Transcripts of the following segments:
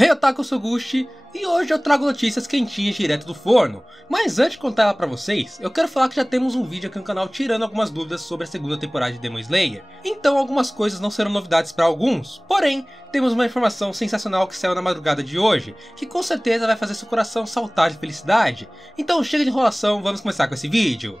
Hey Otaku, eu sou Gusti, e hoje eu trago notícias quentinhas direto do forno. Mas antes de contar ela pra vocês, eu quero falar que já temos um vídeo aqui no canal tirando algumas dúvidas sobre a segunda temporada de Demon Slayer. Então algumas coisas não serão novidades para alguns, porém, temos uma informação sensacional que saiu na madrugada de hoje, que com certeza vai fazer seu coração saltar de felicidade. Então chega de enrolação, vamos começar com esse vídeo.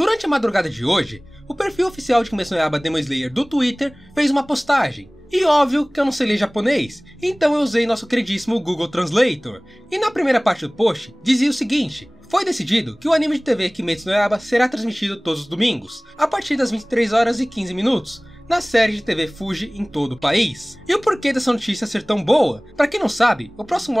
Durante a madrugada de hoje, o perfil oficial de Kimetsu no Yaiba Demon Slayer do Twitter fez uma postagem. E óbvio que eu não sei ler japonês, então eu usei nosso queridíssimo Google Translator. E na primeira parte do post, dizia o seguinte, foi decidido que o anime de TV Kimetsu no Yaiba será transmitido todos os domingos, a partir das 23 horas e 15 minutos, na série de TV Fuji em todo o país. E o porquê dessa notícia ser tão boa? Para quem não sabe, o próximo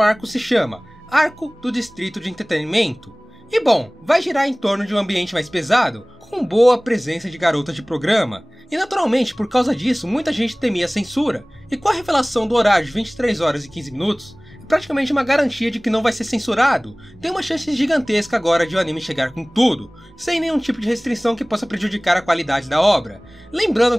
arco se chama Arco do Distrito de Entretenimento, e bom, vai girar em torno de um ambiente mais pesado, com boa presença de garotas de programa. E naturalmente, por causa disso, muita gente temia a censura. E com a revelação do horário de 23 horas e 15 minutos, é praticamente uma garantia de que não vai ser censurado. Tem uma chance gigantesca agora de o anime chegar com tudo, sem nenhum tipo de restrição que possa prejudicar a qualidade da obra. Lembrando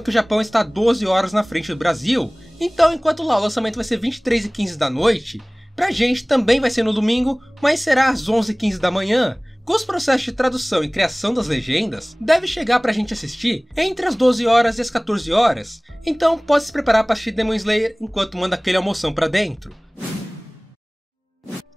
que o Japão está 12 horas na frente do Brasil, então enquanto lá o lançamento vai ser 23 e 15 da noite, Pra gente também vai ser no domingo, mas será às 11h15 da manhã. Com os processos de tradução e criação das legendas, deve chegar pra gente assistir entre as 12 horas e as 14 horas, então pode se preparar para assistir Demon Slayer enquanto manda aquele almoção pra dentro.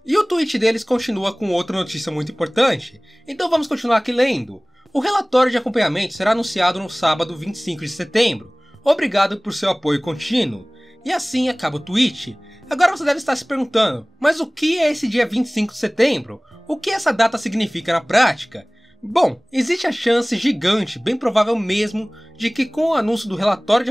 E o tweet deles continua com outra notícia muito importante, então vamos continuar aqui lendo. O relatório de acompanhamento será anunciado no sábado 25 de setembro. Obrigado por seu apoio contínuo. E assim acaba o tweet. Agora você deve estar se perguntando, mas o que é esse dia 25 de setembro? O que essa data significa na prática? Bom, existe a chance gigante, bem provável mesmo, de que com o anúncio do relatório de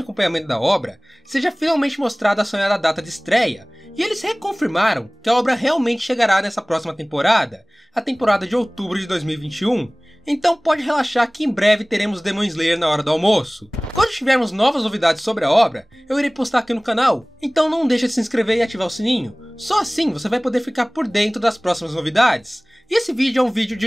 acompanhamento da obra, seja finalmente mostrada a sonhada data de estreia, e eles reconfirmaram que a obra realmente chegará nessa próxima temporada, a temporada de outubro de 2021, então pode relaxar que em breve teremos Demon Slayer na hora do almoço. Quando tivermos novas novidades sobre a obra, eu irei postar aqui no canal, então não deixe de se inscrever e ativar o sininho. Só assim você vai poder ficar por dentro das próximas novidades. E esse vídeo é um vídeo de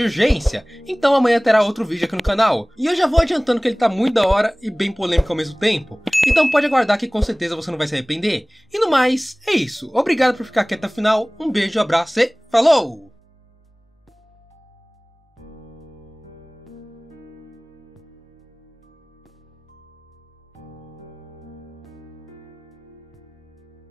urgência, então amanhã terá outro vídeo aqui no canal. E eu já vou adiantando que ele tá muito da hora e bem polêmico ao mesmo tempo. Então pode aguardar que com certeza você não vai se arrepender. E no mais, é isso. Obrigado por ficar aqui até o final, um beijo, um abraço e falou!